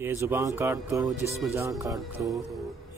ये ज़ुबान काट दो, जिसम जहाँ काट दो।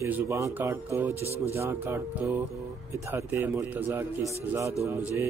ये ज़ुबान काट दो, जिसम जहाँ काट दो। इतात मुर्तज़ा की सज़ा दो मुझे।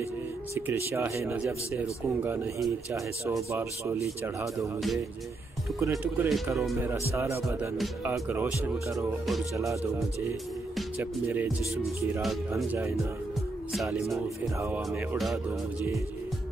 ज़िक्र शाह नजब से रुकूँगा नहीं, चाहे सौ बार सोली चढ़ा दो मुझे। टुकड़े टुकड़े करो मेरा सारा बदन, आग रोशन करो और जला दो मुझे। जब मेरे जिस्म की राग बन जाए ना सालिमों फिर हवा में उड़ा दो मुझे।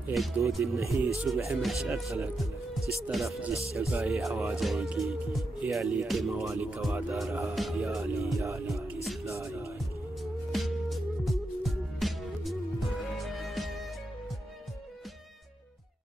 एक दो दिन नहीं, सुबह में शर तलक जिस तरफ़ जिस जगह ये हवा जाएगी ये अली के मवाली का वादा रहा, या अली या अली।